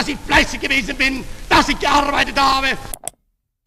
dass ich fleißig gewesen bin, dass ich gearbeitet habe.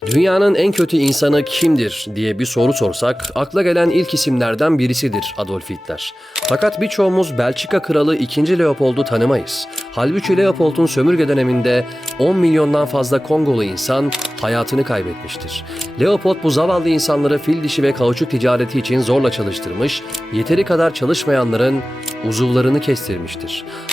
Dünyanın en kötü insanı kimdir diye bir soru sorsak akla gelen ilk isimlerden birisidir Adolf Hitler. Fakat birçoğumuz Belçika Kralı 2. Leopold'u tanımayız. Halbuki Leopold'un sömürge döneminde 10 milyondan fazla Kongolu insan hayatını kaybetmiştir. Leopold bu zavallı insanları fil dişi ve kauçuk ticareti için zorla çalıştırmış, yeteri kadar çalışmayanların uzuvlarını kestirmiştir.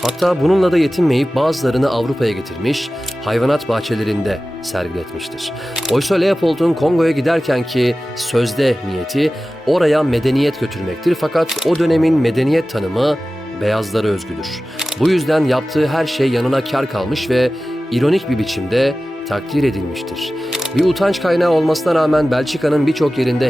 Hatta bununla da yetinmeyip bazılarını Avrupa'ya getirmiş, hayvanat bahçelerinde sergiletmiştir. Oysa Leopold'un Kongo'ya giderken ki sözde niyeti oraya medeniyet götürmektir fakat o dönemin medeniyet tanımı beyazlara özgüdür. Bu yüzden yaptığı her şey yanına kar kalmış ve ironik bir biçimde takdir edilmiştir. Bir utanç kaynağı olmasına rağmen Belçika'nın birçok yerinde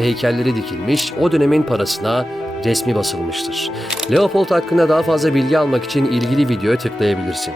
heykelleri dikilmiş, o dönemin parasına resmi basılmıştır. Leopold hakkında daha fazla bilgi almak için ilgili videoya tıklayabilirsin.